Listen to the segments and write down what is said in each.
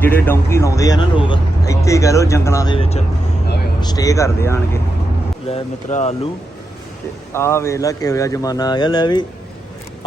ਜਿਹੜੇ ਡੌਂਕੀ ਲਾਉਂਦੇ ਆ ਨਾ ਲੋਕ ਇੱਥੇ ਹੀ ਕਹਿ ਲਓ ਜੰਗਲਾਂ ਦੇ ਵਿੱਚ। ਸਟੇ ਕਰਦੇ ਆਣ ਕੇ। ਲੈ ਮਿੱਤਰਾ ਆਲੂ ਤੇ ਆ ਵੇਲਾ ਕਿਹੋ ਜਿਹਾ ਜ਼ਮਾਨਾ ਆ ਗਿਆ। ਲੈ ਵੀ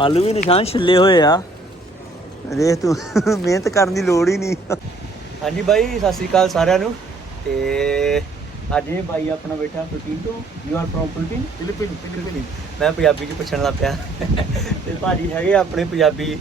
ਆਲੂ ਵੀ ਨਿਸ਼ਾਨ ਛਿੱਲੇ ਹੋਏ ਆ। ਦੇਖ ਤੂੰ ਮਿਹਨਤ ਕਰਨ ਦੀ ਲੋੜ ਹੀ ਨਹੀਂ। ਹਾਂਜੀ ਬਾਈ ਸਤਿ ਸ੍ਰੀ ਅਕਾਲ ਸਾਰਿਆਂ ਨੂੰ। ਤੇ ਅੱਜ ਇਹ ਬਾਈ ਆਪਣਾ ਬੈਠਾ ਫਿਲਪੀਨ ਤੋਂ। You are from Philippine Philippine Philippine ਮੈਂ ਪੰਜਾਬੀ ਚ ਪੁੱਛਣ ਲੱਗ ਪਿਆ। ਤੇ ਭਾਜੀ ਹੈਗੇ ਆਪਣੇ ਪੰਜਾਬੀ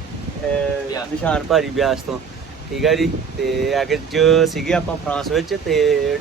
ਨਿਸ਼ਾਨ ਭਾਜੀ ਬਿਆਸ ਤੋਂ। ਠੀਕ ਹੈ ਜੀ, ਤੇ ਅੱਜ ਸੀਗੇ ਆਪਾਂ ਫਰਾਂਸ ਵਿੱਚ ਤੇ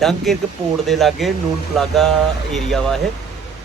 ਡੰਕਿਰਕ ਪੋਰਟ ਦੇ ਲਾਗੇ ਨੂਨ ਪਲਾਗਾ ਏਰੀਆ ਵਾ ਇਹ।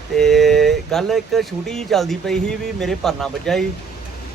ਤੇ ਗੱਲ ਇੱਕ ਛੋਟੀ ਜਿਹੀ ਚੱਲਦੀ ਪਈ ਸੀ ਵੀ ਮੇਰੇ ਪਰਨਾ ਵੱਜਾ ਸੀ।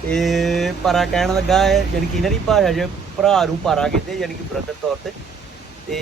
ਤੇ ਪਰਾ ਕਹਿਣ ਲੱਗਾ ਹੈ ਜਾਣੀ ਕਿ ਇਹਨਾਂ ਦੀ ਭਾਸ਼ਾ 'ਚ ਭਰਾ ਨੂੰ ਪਾਰਾ ਕਹਿੰਦੇ ਜਾਣੀ ਕਿ ਬ੍ਰਦਰ ਤੌਰ ਤੇ। ਤੇ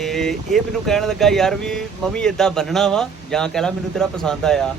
ਇਹ ਮੈਨੂੰ ਕਹਿਣ ਲੱਗਾ, ਯਾਰ ਵੀ ਮੰਮੀ ਇਦਾਂ ਬੰਨਣਾ ਵਾ, ਜਾਂ ਕਹਿ ਲਾ ਮੈਨੂੰ ਤੇਰਾ ਪਸੰਦ ਆਇਆ।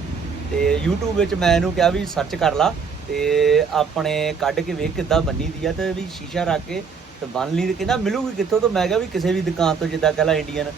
ਤੇ YouTube ਵਿੱਚ ਮੈਂ ਇਹਨੂੰ ਕਿਹਾ ਵੀ ਸਰਚ ਕਰ ਲਾ, ਤੇ ਆਪਣੇ ਕੱਢ ਕੇ ਵੇਖ ਕਿੱਦਾਂ ਬੰਨੀ ਦੀ ਆ ਤੇ ਵੀ ਸ਼ੀਸ਼ਾ ਰੱਖ ਕੇ ਤੇ ਬੰਨ ਲਈ ਤੇ ਕਹਿੰਦਾ ਮਿਲੂਗੀ ਕਿੱਥੋਂ ਤੋਂ ਮੈਂ ਕਿਹਾ ਵੀ ਕਿਸੇ ਵੀ ਦੁਕਾਨ ਤੋਂ ਜਿੱਦਾਂ ਕਹਿ ਲਾ Indian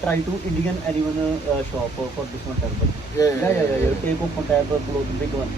try to Indian anyone shop for this one trouble Yeah, yeah, yeah, yeah, yeah, yeah. Take off one tab, close the big one.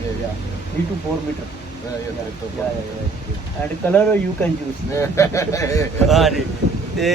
Yeah, Yeah, three to four meter. yeah, yeah, Yeah, yeah, yeah, yeah, yeah. And color you can choose. yeah. ਹਾਂ ਜੀ ਤੇ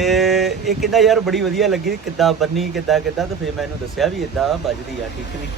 ਇਹ ਕਹਿੰਦਾ ਯਾਰ ਬੜੀ ਵਧੀਆ ਲੱਗੀ ਕਿੱਦਾਂ ਬੰਨੀ ਕਿੱਦਾਂ ਕਿੱਦਾਂ ਤੇ ਫਿਰ ਮੈਂ ਇਹਨੂੰ ਦੱਸਿਆ ਵੀ ਇਦਾਂ ਵੱਜਦੀ ਆ ਠੀਕ ਨਹੀਂ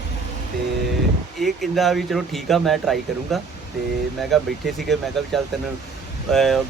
ਤੇ ਇਹ ਕਹਿੰਦਾ ਵੀ ਚਲੋ ਠੀਕ ਆ ਮੈਂ ਟਰਾਈ ਕਰੂੰਗਾ ਤੇ ਮੈਂ ਕਿਹਾ ਬੈਠੇ ਸੀਗੇ ਮੈਂ ਕਿਹਾ ਵੀ ਚੱਲ ਤੈਨੂੰ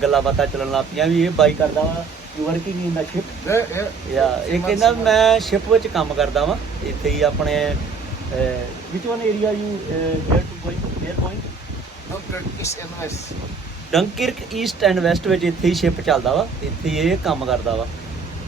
ਗੱਲਾਂ ਬਾਤਾਂ ਚੱਲਣ ਲੱਗ ਪਈਆਂ ਵੀ ਇਹ ਬਾਈ ਕਰਦਾ ਵਾ you working in the ship. Yeah ਇਹ ਕਹਿੰਦਾ ਮੈਂ ਸ਼ਿਪ ਵਿੱਚ ਕੰਮ ਕਰਦਾ ਵਾਂ ਇੱਥੇ ਹੀ ਆਪਣੇ ਵਿਚ one area you where to going where going Kirk, East and West. Dunkirk east and west ਵਿੱਚ ਇੱਥੇ ਹੀ ਸ਼ਿਪ ਚੱਲਦਾ ਵਾ ਇੱਥੇ ਹੀ ਇਹ ਕੰਮ ਕਰਦਾ ਵਾ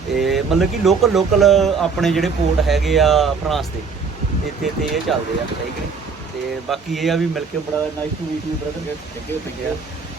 ਤੇ ਮਤਲਬ ਕਿ ਲੋਕਲ ਲੋਕਲ ਆਪਣੇ ਜਿਹੜੇ ਪੋਰਟ ਹੈਗੇ ਆ ਫਰਾਂਸ ਦੇ ਇੱਥੇ ਤੇ ਇਹ ਚੱਲਦੇ ਆ ਸਹੀ ਕਿ ਨਹੀਂ? ਤੇ ਬਾਕੀ ਇਹ ਆ ਵੀ ਮਿਲ ਕੇ ਬੜਾ nice to meet you brother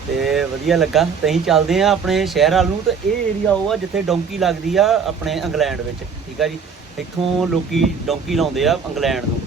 ਤੇ ਵਧੀਆ ਲੱਗਾ। ਤੇ ਅਸੀਂ ਚੱਲਦੇ ਆ ਆਪਣੇ ਸ਼ਹਿਰ ਵੱਲ ਨੂੰ ਤੇ ਇਹ ਏਰੀਆ ਉਹ ਆ ਜਿੱਥੇ ਡੌਂਕੀ ਲੱਗਦੀ ਆ ਆਪਣੇ ਇੰਗਲੈਂਡ ਵਿੱਚ। ਠੀਕ ਆ ਜੀ? ਇੱਥੋਂ ਲੋਕੀ ਡੌਂਕੀ ਲਾਉਂਦੇ ਆ ਇੰਗਲੈਂਡ ਨੂੰ।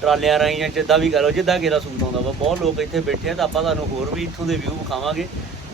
ਟਰਾਲਿਆਂ ਰਾਹੀਂ ਜਾਂ ਜਿੱਦਾਂ ਵੀ ਕਰੋ ਜਿੱਦਾਂ ਕਿਹੜਾ ਸੂਟ ਆਉਂਦਾ ਵਾ। ਬਹੁਤ ਲੋਕ ਇੱਥੇ ਬੈਠੇ ਆ ਤਾਂ ਆਪਾਂ ਤੁਹਾਨੂੰ ਹੋਰ ਵੀ ਇੱਥੋਂ ਦੇ ਵਿਊ ਵਿਖਾਵਾਂਗੇ।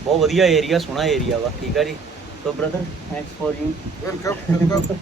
ਬਹੁਤ ਵਧੀਆ ਏਰੀਆ ਸੋਹਣਾ ਏਰੀਆ ਵਾ। ਠੀਕ ਆ ਜੀ? So brother thanks for you Welcome, welcome.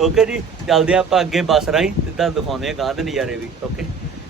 Okay ਜੀ ਚੱਲਦੇ ਆ ਆਪਾਂ ਅੱਗੇ ਬੱਸ ਰਾਹੀਂ। ਤੇ ਤੁਹਾਨੂੰ ਦਿਖਾਉਂਦੇ ਆ ਗਾਂ ਦੇ ਨਜ਼ਾਰੇ ਵੀ। ਓਕੇ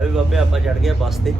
ਅਭੀ ਬਾਬੇ ਆਪਾਂ ਚੜ ਗਏ ਬੱਸ ਤੇ।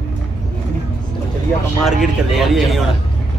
ਚਲੀਏ ਆਪਾਂ ਮਾਰਕੀਟ ਚੱਲੇ ਆ ਜੀ ਅਸੀਂ ਹੁਣ।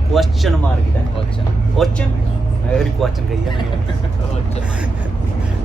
ਕੁਐਸਚਨ ਮਾਰਕੀਟ ਹੈ ਅੱਛਾ ਕੁਐਸਚਨ ਮੈਂ ਵੀ ਕੁਐਸਚਨ ਕਹੀ ਜਾਂਦੇ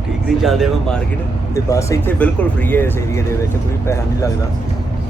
ਠੀਕ ਨਹੀਂ ਚੱਲਦੇ ਆਪਾਂ ਮਾਰਕੀਟ ਤੇ ਬੱਸ ਇੱਥੇ ਬਿਲਕੁਲ ਫ੍ਰੀ ਹੈ ਇਸ ਏਰੀਆ ਦੇ ਵਿੱਚ ਕੋਈ ਪੈਸਾ ਨਹੀਂ ਲੱਗਦਾ।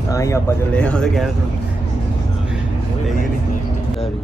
ਤਾਂ ਹੀ ਆਪਾਂ ਚੱਲੇ ਆ ਉਹਦੇ ਕਹਿਣ ਤੋਂ ਠੀਕ ਨਹੀਂ।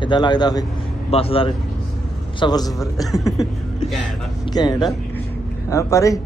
ਕਿੱਦਾਂ ਲੱਗਦਾ ਫਿਰ ਬੱਸ ਦਾ ਸਫਰ ਸਫਰ। ਘੈਂਟ ਆ। ਪਰੇ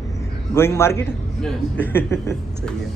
ਗੋਇੰਗ ਮਾਰਕੀਟ ਸਹੀ ਹੈ।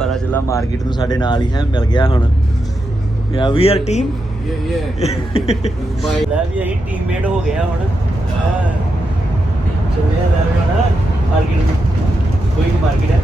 ਪਤਾ ਚੱਲਾ ਮਾਰਕੀਟ ਨੂੰ ਸਾਡੇ ਨਾਲ ਹੀ ਹੈ ਮਿਲ ਗਿਆ ਹੁਣ। Yeah we are team Yeah, yeah. Bye. ਲੈ ਵੀ ਅਸੀਂ ਟੀਮਮੇਟ ਹੋ ਗਏ ਆ ਹੁਣ। ਹਾਂ। ਚੱਲੇ ਆ ਲੈ ਵੀ ਹੁਣ ਮਾਰਕੀਟ ਨੂੰ। ਗੋਇੰਗ ਮਾਰਕੀਟ ਹੈ।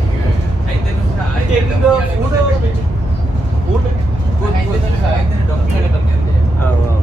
ਟੇਕਿੰਗ ਫੂਡ ਵਿੱਚ। ਫੂਡ ਆਹੋ ਆਹੋ।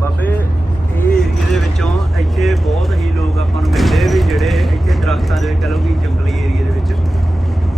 ਬਾਬੇ ਇਹ ਏਰੀਏ ਦੇ ਵਿੱਚੋਂ ਇੱਥੇ ਬਹੁਤ ਹੀ ਲੋਕ ਆਪਾਂ ਨੂੰ ਮਿਲਦੇ ਵੀ ਜਿਹੜੇ ਇੱਥੇ ਦਰਖਤਾਂ ਦੇ ਵਿੱਚ ਕਹ ਲਓ ਕਿ ਜੰਗਲੀ ਏਰੀਏ ਦੇ ਵਿੱਚ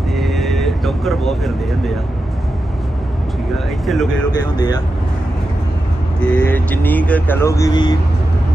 ਤੇ ਡੋਕਰ ਬਹੁਤ ਫਿਰਦੇ ਹੁੰਦੇ ਆ ਠੀਕ ਆ ਇੱਥੇ ਲੁਕੇ ਲੁਕੇ ਹੁੰਦੇ ਆ ਤੇ ਕੁ ਕਹ ਲਓ ਕਿ ਵੀ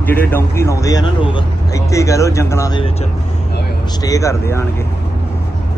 ਜਿਹੜੇ ਡੌਂਕੀ ਲਾਉਂਦੇ ਆ ਨਾ ਲੋਕ, ਇੱਥੇ ਹੀ ਕਹ ਲਓ ਜੰਗਲਾਂ ਦੇ ਵਿੱਚ ਸਟੇ ਕਰਦੇ ਆਣ ਕੇ।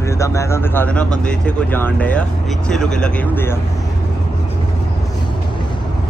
ਜਿੱਦਾਂ ਮੈਂ ਤੁਹਾਨੂੰ ਦਿਖਾ ਦੇਣਾ ਬੰਦੇ ਇੱਥੇ ਕੋਈ ਜਾਣ ਡਏ ਆ, ਇੱਥੇ ਲੁਕੇ ਲਗੇ ਹੁੰਦੇ ਆ।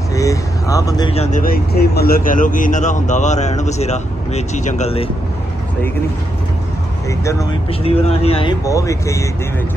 ਤੇ ਆਹ ਬੰਦੇ ਵੀ ਜਾਂਦੇ ਵਾ, ਇੱਥੇ ਹੀ ਮਤਲਬ ਕਹਿ ਲਓ ਕਿ ਇਹਨਾਂ ਦਾ ਹੁੰਦਾ ਵਾ ਰਹਿਣ ਬਸੇਰਾ, ਵਿੱਚ ਹੀ ਜੰਗਲ ਦੇ। ਸਹੀ ਕਿ ਨਹੀਂ? ਇੱਧਰ ਨੂੰ ਵੀ ਪਿਛਲੀ ਵਾਰ ਅਸੀਂ ਆਏ, ਬਹੁਤ ਵੇਖੇ ਹੀ ਇੱਦਾਂ ਵਿੱਚ।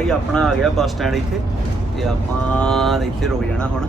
ਬਾਈ ਆਪਣਾ ਆ ਗਿਆ ਬੱਸ ਸਟੈਂਡ ਇੱਥੇ ਤੇ ਆਪਾਂ ਇੱਥੇ ਰੁਕ ਜਾਣਾ ਹੁਣ।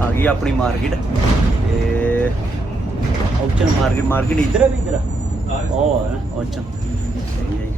ਆ ਗਈ ਆਪਣੀ ਮਾਰਕੀਟ। ਤੇ ਔਚਨ ਮਾਰਕੀਟ ਮਾਰਕੀਟ ਇੱਧਰ ਹੈ ਵੀ ਇੱਧਰ ਆ ਉਹ ਹੈ ਔਚਨ ਸਹੀ ਹੈ ਜੀ।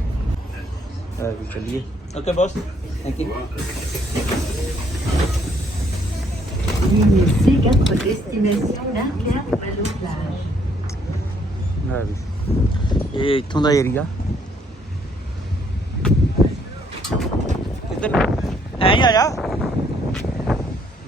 ਆ ਵੀ ਚਲਿਏ। Okay boss thank you quatre destinations Vallon Plage. ਇਹ ਇੱਥੋਂ ਦਾ ਏਰੀਆ ਇੱਧਰ ਐਂ ਹੀ ਆ ਜਾ।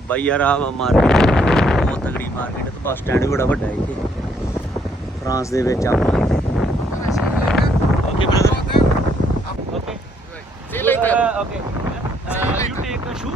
ਬਾਈ ਯਾਰ ਆ ਮਾਰਕੀਟ ਬਹੁਤ ਤਗੜੀ ਮਾਰਕੀਟ ਤੇ ਬੱਸ ਸਟੈਂਡ ਵੀ ਬੜਾ ਵੱਡਾ ਹੈ ਇੱਥੇ। ਫਰਾਂਸ ਦੇ ਵਿੱਚ ਆਪਣਾ okay brother okay later. Okay you take shoe.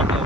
Okay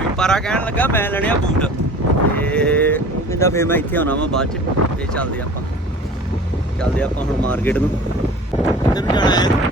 ਵੀ ਪਾਰਾ ਕਹਿਣ ਲੱਗਾ ਮੈਂ ਲੈਣੇ ਆ ਬੂਟ। ਤੇ ਉਹ ਦਿੰਦਾ ਫਿਰ ਮੈਂ ਇੱਥੇ ਆਉਣਾ ਵਾ ਬਾਅਦ ਚ। ਤੇ ਚੱਲਦੇ ਆਪਾਂ। ਚੱਲਦੇ ਆਪਾਂ ਹੁਣ ਮਾਰਕੀਟ ਨੂੰ। ਕਿੱਧਰ ਨੂੰ ਜਾਣਾ ਹੈ?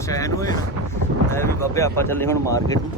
ਸ਼ਹਿਰ ਨੂੰ ਹੋਇਆ ਵੀ ਬਾਬੇ, ਆਪਾਂ ਚੱਲੇ ਹੁਣ ਮਾਰਕੀਟ ਨੂੰ।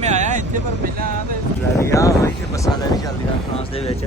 ਮੈਂ ਆਇਆ ਇੱਥੇ ਪਰ ਪਹਿਲਾਂ ਤੇ ਲੈ ਹੋਈ ਤੇ ਬੱਸਾਂ ਲੈ ਵੀ ਚੱਲਦੀਆਂ ਫਰਾਂਸ ਦੇ ਵਿੱਚ।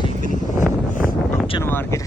ਠੀਕ ਨਹੀਂ। ਪਹੁੰਚਣ ਮਾਰਕੀਟ।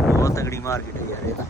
ਬਹੁਤ ਤਗੜੀ ਮਾਰਕੀਟ ਹੈ ਯਾਰ ਇਹ ਤਾਂ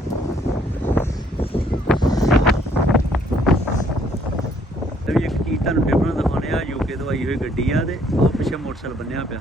ਵੀ ਇੱਕ ਚੀਜ਼ ਤੁਹਾਨੂੰ ਡਿਫਰੈਂਸ ਦਿਖਾਉਣੇ ਆ ਯੂਕੇ ਤੋਂ ਆਈ ਹੋਈ ਗੱਡੀ ਆ ਤੇ ਉਹ ਪਿੱਛੇ ਮੋਟਰਸਾਈਕਲ ਬੰਨਿਆ ਪਿਆ।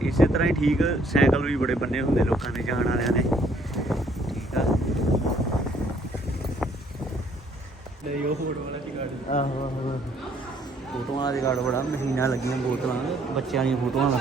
ਇਸੇ ਤਰ੍ਹਾਂ ਹੀ ਠੀਕ ਸਾਈਕਲ ਵੀ ਬੜੇ ਬੰਨੇ ਹੁੰਦੇ ਲੋਕਾਂ ਦੇ ਜਾਣ ਵਾਲਿਆਂ ਦੇ। ਠੀਕ ਆ। ਨਹੀਂ ਉਹ ਫੋਟੋ ਵਾਲਾ ਟਿਕਾੜ ਆਹੋ ਆਹੋ ਫੋਟੋਆਂ ਦੇ ਗਾੜ ਬੜਾ ਮਸ਼ੀਨਾਂ ਲੱਗੀਆਂ ਬੋਤਲਾਂ ਬੱਚਿਆਂ ਦੀਆਂ ਫੋਟੋਆਂ ਦਾ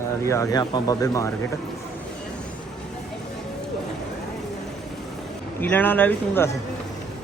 ਆ ਵੀ ਆ ਗਿਆ ਆਪਾਂ ਬਾਬੇ ਮਾਰਕੀਟ। ਕੀ ਲੈਣਾ ਲੈ ਵੀ ਤੂੰ ਦੱਸ।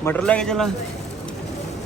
ਮਟਰ ਲੈ ਕੇ ਚੱਲਾਂ।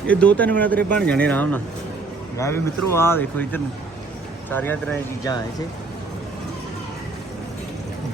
ਇਹ ਦੋ ਤਿੰਨ ਮਿੰਟ ਤੇਰੇ ਬਣ ਜਾਣੇ ਆਰਾਮ ਨਾਲ। ਲੈ ਵੀ ਮਿੱਤਰੋ ਆ ਦੇਖੋ ਇੱਧਰ ਨੂੰ। ਸਾਰੀਆਂ ਤਰ੍ਹਾਂ ਦੀਆਂ ਚੀਜ਼ਾਂ ਆਏ ਸੀ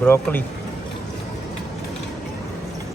ਬ੍ਰੋਕਲੀ।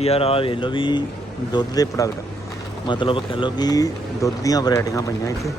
ਯਾਰ ਆ ਵੇਖ ਲਓ ਵੀ ਦੁੱਧ ਦੇ ਪ੍ਰੋਡਕਟ ਮਤਲਬ ਕਹ ਲਓ ਕਿ ਦੁੱਧ ਦੀਆਂ ਵੈਰਾਈਟੀਆਂ ਪਈਆਂ ਇੱਥੇ।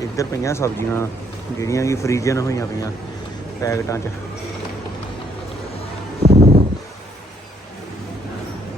ਇੱਧਰ ਪਈਆਂ ਸਬਜ਼ੀਆਂ, ਜਿਹੜੀਆਂ ਕਿ ਫਰੀਜ਼ਨ ਹੋਈਆਂ ਪਈਆਂ ਪੈਕਟਾਂ 'ਚ।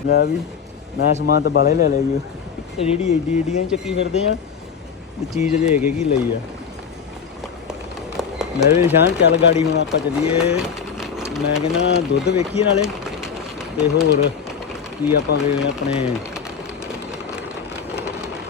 ਲੈ ਵੀ, ਮੈਂ ਸਮਾਨ ਤਾਂ ਬਾਲੇ ਲੈ ਲਿਆ ਜੀ। ਜਿਹੜੀ ਏਡੀ ਏਡੀਆਂ ਚੱਕੀ ਫਿਰਦੇ ਆ ਤੇ ਚੀਜ਼ ਲੈ ਕੇ ਕੀ ਲਈ ਆ? ਮੈਂ ਵੀ ਨਿਸ਼ਾਨ ਚੱਲ ਗਾੜੀ ਹੁਣ ਆਪਾਂ ਚੱਲੀਏ। ਮੈਂ ਕਹਿੰਦਾ ਦੁੱਧ ਵੇਖੀਏ ਨਾਲੇ ਤੇ ਹੋਰ ਕੀ ਆਪਾਂ ਵੇ ਆਪਣੇ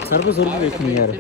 ਸਰਬ ਸੁਰਬ ਵੇਖਣੀ ਯਾਰ।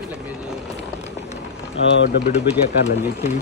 ਆ ਡੱਬੇ ਡੁੱਬੇ ਚੈੱਕ ਕਰ ਲੈਂਦੇ ਇੱਥੇ ਵੀ।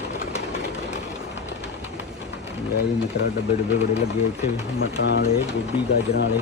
ਲੈ ਜੀ ਮਿੱਤਰਾ ਡੱਬੇ ਡੁੱਬੇ ਬੜੇ ਲੱਗੇ ਇੱਥੇ ਮਟਰਾਂ ਵਾਲੇ ਗੋਭੀ ਗਾਜਰਾਂ ਵਾਲੇ।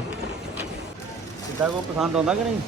ਕਿੱਦਾਂ ਕੋ ਪਸੰਦ ਆਉਂਦਾ ਕਿ ਨਹੀਂ?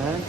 ਹੈ?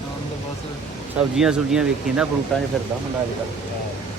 ਸ਼ਾਮ ਦੇ ਬਸ। ਸਬਜ਼ੀਆਂ ਸੁਬਜ਼ੀਆਂ ਵੇਖੀ ਨਾ ਫਰੂਟਾਂ 'ਚ ਫਿਰਦਾ ਮੁੰਡਾ ਅੱਜ ਕੱਲ੍ਹ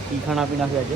ਕੀ ਖਾਣਾ ਪੀਣਾ ਸੀ ਅੱਜ?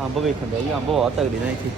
ਅੰਬ ਵੇਖਣ ਦਾ ਜੀ ਅੰਬ ਬਹੁਤ ਤਗੜੇ ਨੇ ਇੱਥੇ।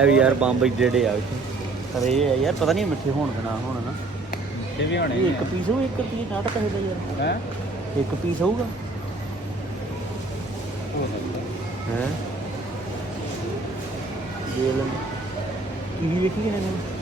ਇਹ ਵੀ ਯਾਰ ਬੰਬ ਜਿਹੜੇ ਆ ਇੱਥੇ। ਪਰ ਇਹ ਹੈ ਯਾਰ ਪਤਾ ਨਹੀਂ ਮਿੱਠੇ ਹੋਣ ਕਿ ਨਾ ਹੋਣ ਨਾ। ਇਹ ਵੀ ਹੋਣੇ ਇੱਕ ਪੀਸ ਹੋਊ ਇੱਕ ਪੀਸ ਨਾਟਕ ਹੈ ਯਾਰ। ਹੈ? ਇੱਕ ਪੀਸ ਹੋਊਗਾ। ਹੈ? ਦੇ ਲੈ। ਕੀ ਵੇਖੀ ਹੈ ਨਾ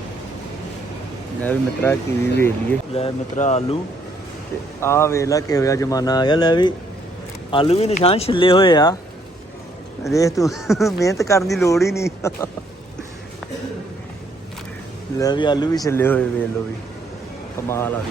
ਲੈ ਵੀ ਮਿੱਤਰਾ ਕੀਵੀ ਵੇਚ ਲਈਏ। ਲੈ ਮਿੱਤਰਾ ਆਲੂ ਤੇ ਆ ਵੇਖ ਲੈ ਕਿਹੋ ਜ਼ਮਾਨਾ ਆ ਗਿਆ। ਲੈ ਵੀ ਆਲੂ ਵੀ ਨਿਸ਼ਾਨ ਛਿੱਲੇ ਹੋਏ ਆ। ਦੇਖ ਤੂੰ, ਮਿਹਨਤ ਕਰਨ ਦੀ ਲੋੜ ਹੀ ਨਹੀਂ। ਲੈ ਵੀ ਆਲੂ ਵੀ ਛਿੱਲੇ ਹੋਏ ਵੇਖ ਲੋ ਵੀ। ਕਮਾਲ ਆ ਵੀ।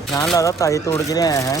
ਨਿਸ਼ਾਨ ਲੱਗਦਾ ਤਾਜ਼ੇ ਤੋੜ ਕੇ ਲਿਆਇਆ ਹੈ।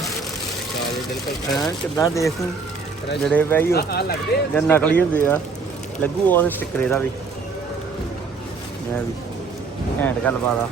ਚਾਹੇ ਬਿਲਕੁਲ ਹਾਂ, ਕਿੱਦਾਂ ਦੇਖ ਤੂੰ? ਜੜੇ ਪੈ ਗਈ ਆ ਲੱਗਦੇ ਜਾਂ ਨਕਲੀ ਹੁੰਦੇ ਆ। ਲੱਗੂ ਉਹਦੇ ਸਟicker ਦਾ ਵੀ। ਮੈਂ ਵੀ। ਘੈਂਟ ਗੱਲ ਬਾਦਾ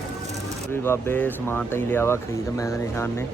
ਵੀ ਬਾਬੇ ਸਮਾਨ ਤਾਂ ਹੀ ਲਿਆ ਵਾ, ਖਰੀਦ ਮੈਂ ਤੇ ਨਿਸ਼ਾਨ ਨੇ।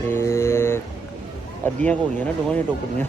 ਤੇ ਅੱਧੀਆਂ ਕੁ ਹੋ ਗਈਆਂ ਨਾ, ਦੋਵਾਂ ਦੀਆਂ ਟੋਕਰੀਆਂ।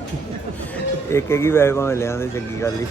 ਇੱਕ ਇੱਕ ਹੀ ਬੈਗ ਭਾਵੇਂ ਲਿਆਂਦੇ ਚੰਗੀ ਗੱਲ ਹੀ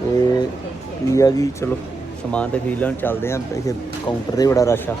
ਤੇ ਕੀ ਆ ਜੀ, ਚਲੋ, ਸਮਾਨ ਤੇ ਖਰੀਦ ਲੈਣ ਚੱਲਦੇ ਆ, ਇੱਥੇ ਕਾਊਂਟਰ ਤੇ ਬੜਾ ਰਸ਼ ਆ।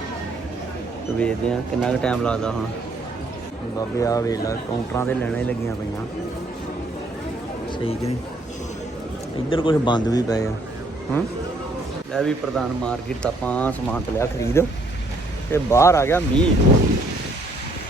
ਤੇ ਵੇਖਦੇ ਆ ਕਿੰਨਾ ਕੁ ਟਾਈਮ ਲੱਗਦਾ ਹੁਣ। ਬਾਬੇ ਆ ਵੇਖ ਲੈ ਕਾਊਂਟਰਾਂ ਤੇ ਲੈਣਾ ਹੀ ਲੱਗੀਆਂ ਪਈਆਂ। ਸਹੀ ਕਿ ਨਹੀਂ? ਇੱਧਰ ਕੁਝ ਬੰਦ ਵੀ ਪਏ ਆ। ਹਾਂ? ਲੈ ਵੀ ਪ੍ਰਧਾਨ ਮਾਰਕੀਟ ਤੋਂ ਆਪਾਂ ਸਮਾਨ ਤੇ ਲਿਆ ਖਰੀਦ। ਤੇ ਬਾਹਰ ਆ ਗਿਆ ਮੀਂਹ।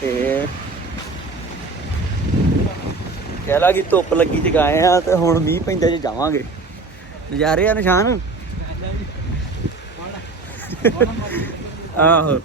ਤੇ ਕਹਿ ਲਾ ਕਿ ਧੁੱਪ ਲੱਗੀ ਜਗਾਏ ਆ ਤੇ ਹੁਣ ਮੀਂਹ ਪੈਂਦਾ ਜੇ ਜਾਵਾਂਗੇ। ਨਜ਼ਾਰੇ ਆ ਨਿਸ਼ਾਨ? ਆਹੋ।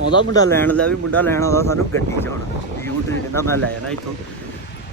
ਆਉਂਦਾ ਮੁੰਡਾ ਲੈਣ ਲੈ ਵੀ ਮੁੰਡਾ ਲੈਣ ਆਉਂਦਾ ਸਾਨੂੰ ਗੱਡੀ 'ਚ ਹੁਣ। ਯੂਟ ਕਹਿੰਦਾ ਮੈਂ ਲੈ ਜਾਣਾ ਇੱਥੋਂ।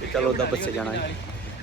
ਤੇ ਚਲੋ ਉਹਦਾ ਬੱਸੇ ਜਾਣਾ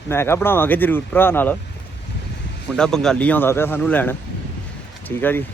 ਮੈਂ ਕਿਹਾ ਬਣਾਵਾਂਗੇ ਜ਼ਰੂਰ ਭਰਾ ਨਾਲ। ਮੁੰਡਾ ਬੰਗਾਲੀ ਆਉਂਦਾ ਪਿਆ ਸਾਨੂੰ ਲੈਣ। ਠੀਕ ਆ ਜੀ।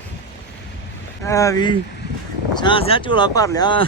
ਆ ਵੀ ਸਾਂਸਿਆ ਝੋਲਾ ਭਰ ਲਿਆ।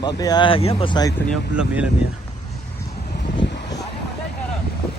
ਬਾਬੇ ਆ ਹੈਗੀਆਂ ਬੱਸਾਂ ਇਤਨੀਆਂ ਲੰਮੀਆਂ ਲੰਮੀਆਂ।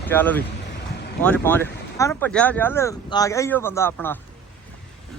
ਚੱਲ ਵੀ, ਪਹੁੰਚ ਪਹੁੰਚ। ਸਾਨੂੰ ਭੱਜਿਆ, ਚੱਲ, ਆ ਗਿਆ ਹੀ ਉਹ ਬੰਦਾ ਆਪਣਾ।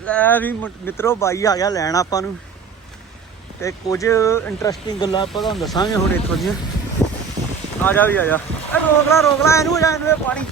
ਲੈ ਵੀ ਮਿੱਤਰੋ, ਬਾਈ ਆ ਗਿਆ ਲੈਣ ਆਪਾਂ ਨੂੰ। ਤੇ ਕੁਝ ਇੰਟਰਸਟਿੰਗ ਗੱਲਾਂ ਆਪਾਂ ਤੁਹਾਨੂੰ ਦੱਸਾਂਗੇ ਹੁਣ ਇੱਥੋਂ ਦੀਆਂ। ਆ ਜਾ ਵੀ, ਆ ਜਾ। ਰੋਕ ਲਾ ਰੋਕ ਲਾ, ਇਹਨੂੰ ਜਾ, ਇਹਨੂੰ ਪਾਣੀ।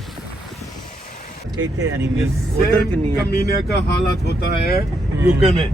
ਇੱਥੇ ਹੈ ਨਹੀਂ ਮੀਂਹ ਉਧਰ सेम ਕਿੰਨੀ ਹੈ कमीने का हालत होता है यूके में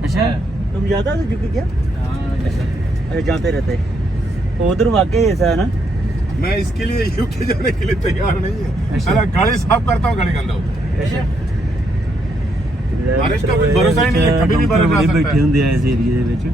अच्छा तुम ज्यादा से झुके क्या अरे जाते रहते उधर वाकई ऐसा है ना मैं इसके लिए यूके जाने के लिए तैयार नहीं है अच्छा। अरे गाड़ी साफ करता हूँ गाड़ी गंदा होता अच्छा ਬਾਰਿਸ਼ ਦਾ ਕੋਈ ਭਰੋਸਾ ਹੀ ਨਹੀਂ ਹੈ, ਕਦੀ ਵੀ ਬਾਰਿਸ਼ ਆ ਸਕਦਾ ਹੈ। ਬੈਠੇ ਹੁੰਦੇ ਆ ਇਸ ਏਰੀਏ ਦੇ ਵਿੱਚ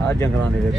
ਆ ਜੰਗਲਾਂ ਦੇ ਵਿੱਚ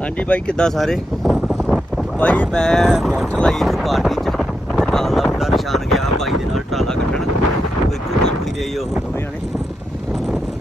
ਹਾਂਜੀ ਬਾਈ ਕਿੱਦਾਂ ਸਾਰੇ ਬਾਈ ਮੈਂ ਪਹੁੰਚ ਲਈ ਇੱਥੇ ਪਾਰਕਿੰਗ ਚ ਤੇ ਨਾਲ ਦਾ ਮੁੰਡਾ ਨਿਸ਼ਾਨ ਗਿਆ ਬਾਈ ਦੇ ਨਾਲ ਉਹ ਦੋਵੇਂ ਜਾਣੇ।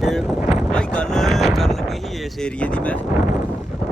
ਤੇ ਭਾਈ ਗੱਲ ਕਰਨ ਲੱਗੇ ਸੀ ਇਸ ਏਰੀਏ ਦੀ ਮੈਂ।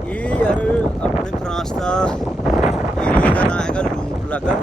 ਇਹ ਯਾਰ ਆਪਣੇ ਫਰਾਂਸ ਦਾ ਏਰੀਆ ਦਾ ਨਾਮ ਹੈਗਾ ਲੂਪ ਲਾਗਾ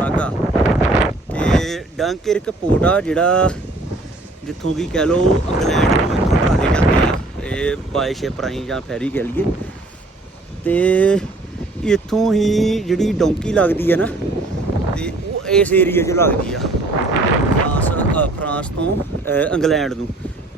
ਲਾਗਾ ਤੇ ਡੰਕਿਰਕ ਪੋਰਟ ਆ ਜਿਹੜਾ ਜਿੱਥੋਂ ਕੀ ਕਹਿ ਲਓ ਇੰਗਲੈਂਡ ਤੋਂ ਇੱਥੋਂ ਟਰਾਲੇ ਜਾਂਦੇ ਆ, ਇਹ ਬਾਈ ਸ਼ਿਪ ਰਾਹੀਂ ਜਾਂ ਫੈਰੀ ਕਹਿ ਲਈਏ। ਤੇ ਇੱਥੋਂ ਹੀ ਜਿਹੜੀ ਡੋਂਕੀ ਲੱਗਦੀ ਹੈ ਨਾ, ਤੇ ਉਹ ਇਸ ਏਰੀਆ 'ਚ ਲੱਗਦੀ ਆ। ਫਰਾਂਸ ਤੋਂ ਇੰਗਲੈਂਡ ਨੂੰ।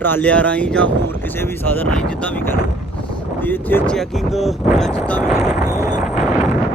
ਟਰਾਲਿਆਂ ਰਾਹੀਂ ਜਾਂ ਹੋਰ ਕਿਸੇ ਵੀ ਸਾਧਨ ਰਾਹੀਂ ਜਿੱਦਾਂ ਵੀ ਕਰ ਲਓ। ਤੇ ਇੱਥੇ ਚੈਕਿੰਗ ਜਾਂ ਜਿੱਦਾਂ ਵੀ ਕਰ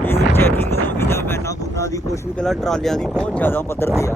ਇਹ ਚੈਕਿੰਗ ਹੋ ਜਾਂ ਵੈਨਾਂ ਬੁੱਨਾਂ ਦੀ ਕੁਛ ਵੀ ਕਲਾ ਟਰਾਲਿਆਂ ਦੀ ਬਹੁਤ ਜ਼ਿਆਦਾ ਪੱਧਰ ਤੇ ਆ।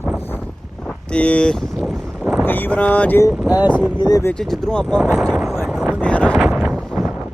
ਤੇ ਕਈ ਵਾਰ ਜੇ ਇਸ ਏਰੀਏ ਦੇ ਵਿੱਚ ਜਿੱਧਰੋਂ ਆਪਾਂ ਬੈਂਚੀ ਨੂੰ ਐਂਟਰ ਹੁੰਦੇ ਆ ਨਾ,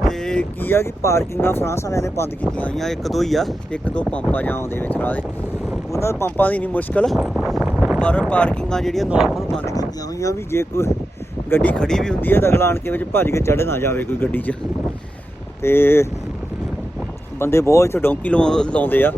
ਤੇ ਕੀ ਆ ਕਿ ਪਾਰਕਿੰਗਾਂ ਫਰਾਂਸ ਵਾਲਿਆਂ ਨੇ ਬੰਦ ਕੀਤੀਆਂ ਹੋਈਆਂ, ਇੱਕ ਦੋ ਹੀ ਆ, ਇੱਕ ਦੋ ਪੰਪਾਂ ਜਾਂ ਆਉਂਦੇ ਵਿੱਚ ਰਾਹ ਦੇ। ਉਹਨਾਂ ਪੰਪਾਂ ਦੀ ਨਹੀਂ ਮੁਸ਼ਕਲ। ਪਰ ਪਾਰਕਿੰਗਾਂ ਜਿਹੜੀਆਂ ਨਾਰਮਲ ਬੰਦ ਕੀਤੀਆਂ ਹੋਈਆਂ ਵੀ ਜੇ ਕੋਈ ਗੱਡੀ ਖੜੀ ਵੀ ਹੁੰਦੀ ਹੈ ਤਾਂ ਅਗਲਾ ਆਣ ਕੇ ਵਿੱਚ ਭੱਜ ਕੇ ਚੜ੍ਹ ਨਾ ਜਾਵੇ ਕੋਈ ਗੱਡੀ 'ਚ। ਤੇ ਬੰਦੇ ਬਹੁਤ ਇੱਥੇ ਡੋਂਕੀ ਲਵਾ, ਲਾਉਂਦੇ ਆ।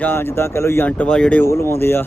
ਜਾਂ ਜਿੱਦਾਂ ਕਹ ਲਓ ਏਜੰਟ ਵਾ ਜਿਹੜੇ ਉਹ ਲਵਾਉਂਦੇ ਆ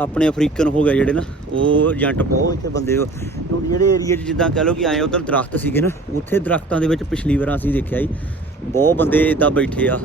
ਆਪਣੇ ਅਫਰੀਕਨ ਹੋ ਗਏ ਜਿਹੜੇ ਨਾ, ਉਹ ਏਜੰਟ ਬਹੁਤ ਇੱਥੇ ਬੰਦੇ ਉਹ ਜਿਹੜੇ ਏਰੀਆ 'ਚ ਜਿੱਦਾਂ ਕਹ ਲਓ ਕਿ ਆਏ ਉਧਰ ਦਰਖਤ ਸੀਗੇ ਨਾ, ਉੱਥੇ ਦਰਖਤਾਂ ਦੇ ਵਿੱਚ ਪਿਛਲੀ ਵਾਰ ਅਸੀਂ ਦੇਖਿਆ ਜੀ, ਬਹੁਤ ਬੰਦੇ ਇਦਾਂ ਬੈਠੇ ਆ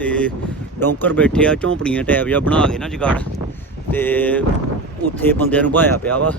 ਤੇ ਡੌਂਕਰ ਬੈਠੇ ਆ, ਝੌਂਪੜੀਆਂ ਟੈਪ ਜਾਂ ਬਣਾ ਕੇ ਨਾ ਜਗਾੜ। ਤੇ ਉੱਥੇ ਬੰਦਿਆਂ ਨੂੰ ਭਾਇਆ ਪਿਆ ਵਾ।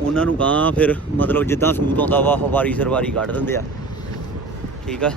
ਉਹਨਾਂ ਨੂੰ ਗਾਂ ਫਿਰ ਮਤਲਬ ਜਿੱਦਾਂ ਸੂਤ ਆਉਂਦਾ ਵਾ ਹਵਾਰੀ ਸਰਵਾਰੀ ਕੱਢ ਦਿੰਦੇ ਆ। ਠੀਕ ਆ?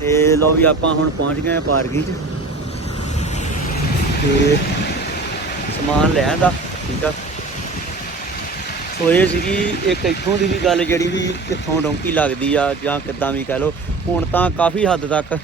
ਤੇ ਲਓ ਵੀ ਆਪਾਂ ਹੁਣ ਪਹੁੰਚ ਗਏ ਆ ਪਾਰਕਿੰਗ 'ਚ। ਤੇ ਸਮਾਨ ਲੈ ਆਂਦਾ ਠੀਕ ਆ? ਸੋ ਇਹ ਸੀਗੀ ਇੱਕ ਇੱਥੋਂ ਦੀ ਵੀ ਗੱਲ ਜਿਹੜੀ ਵੀ ਕਿੱਥੋਂ ਡੌਂਕੀ ਲੱਗਦੀ ਆ ਜਾਂ ਕਿੱਦਾਂ ਵੀ ਕਹਿ ਲਓ। ਹੁਣ ਤਾਂ ਕਾਫੀ ਹੱਦ ਤੱਕ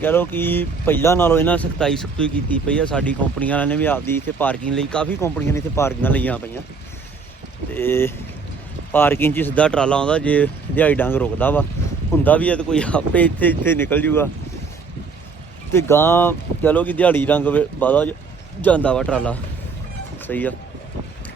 ਕਹਿ ਲਓ ਕਿ ਪਹਿਲਾਂ ਨਾਲੋਂ ਇਹਨਾਂ ਸਖਤਾਈ ਸਖਤੂਈ ਕੀਤੀ ਪਈ ਆ। ਸਾਡੀ ਕੰਪਨੀਆਂ ਵਾਲਿਆਂ ਨੇ ਵੀ ਆਪਦੀ ਇੱਥੇ ਪਾਰਕਿੰਗ ਲਈ, ਕਾਫੀ ਕੰਪਨੀਆਂ ਨੇ ਇੱਥੇ ਪਾਰਕਿੰਗਾਂ ਲਈਆਂ ਪਈਆਂ। ਤੇ ਪਾਰਕਿੰਗ 'ਚ ਸਿੱਧਾ ਟਰਾਲਾ ਆਉਂਦਾ, ਜੇ ਦਿਹਾੜੀ ਡੰਗ ਰੁਕਦਾ ਵਾ, ਹੁੰਦਾ ਵੀ ਹੈ ਤਾਂ ਕੋਈ ਆਪੇ ਇੱਥੇ ਇੱਥੇ ਨਿਕਲ ਜੂਗਾ। ਤੇ ਗਾਂ ਕਹ ਲਓ ਕਿ ਦਿਹਾੜੀ ਰੰਗ ਵਾਦਾ ਜਾਂਦਾ ਵਾ ਟਰਾਲਾ। ਸਹੀ ਆ।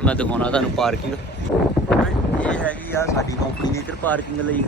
ਮੈਂ ਦਿਖਾਉਣਾ ਤੁਹਾਨੂੰ ਪਾਰਕਿੰਗ। ਇਹ ਹੈਗੀ ਆ ਸਾਡੀ ਕੰਪਨੀ ਦੀ ਇੱਧਰ ਪਾਰਕਿੰਗ ਲਈ।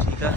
ਠੀਕ ਆ।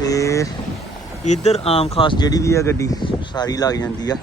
ਤੇ ਇੱਧਰ ਆਮ ਖਾਸ ਜਿਹੜੀ ਵੀ ਆ ਗੱਡੀ, ਸਾਰੀ ਲੱਗ ਜਾਂਦੀ ਆ।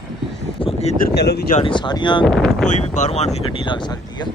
ਸੋ ਇੱਧਰ ਕਹ ਲਓ ਕਿ ਜਾਣੀ ਸਾਰੀਆਂ, ਕੋਈ ਵੀ ਬਾਹਰੋਂ ਆਣ ਕੇ ਗੱਡੀ ਲੱਗ ਸਕਦੀ ਆ।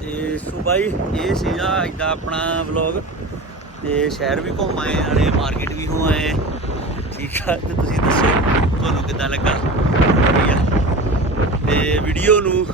ਤੇ ਸੋ ਬਾਈ, ਇਹ ਸੀਗਾ ਇਦਾਂ ਆਪਣਾ ਵਲੌਗ ਤੇ ਸ਼ਹਿਰ ਵੀ ਘੁੰਮ ਆਏ, ਨਾਲੇ ਮਾਰਕੀਟ ਵੀ ਹੋ ਆਏ। ਠੀਕ ਆ, ਤੇ ਤੁਸੀਂ ਦੱਸੋ, ਤੁਹਾਨੂੰ ਕਿੱਦਾਂ ਲੱਗਾ? ਠੀਕ ਆ। ਤੇ ਵੀਡੀਓ ਨੂੰ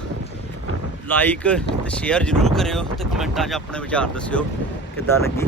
ਲਾਈਕ ਤੇ ਸ਼ੇਅਰ ਜ਼ਰੂਰ ਕਰਿਓ ਤੇ ਕਮੈਂਟਾਂ 'ਚ ਆਪਣੇ ਵਿਚਾਰ ਦੱਸਿਓ, ਕਿੱਦਾਂ ਲੱਗੀ?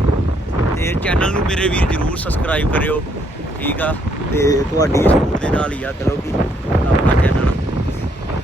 ਤੇ ਚੈਨਲ ਨੂੰ ਮੇਰੇ ਵੀਰ ਜਰੂਰ ਸਬਸਕ੍ਰਾਈਬ ਕਰਿਓ, ਠੀਕ ਆ? ਤੇ ਤੁਹਾਡੀ ਸਪੋਰਟ ਦੇ ਨਾਲ ਹੀ ਆ, ਚਲੋ ਕਿ ਆਪਣਾ ਚੈਨਲ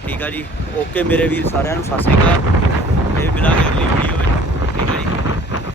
ਠੀਕ ਆ ਜੀ? ਓਕੇ ਮੇਰੇ ਵੀਰ ਸਾਰਿਆਂ ਨੂੰ ਸਤਿ ਸ਼੍ਰੀ ਅਕਾਲ। ਤੇ ਮਿਲਾਂਗੇ ਅਗਲੀ ਵੀਡੀਓ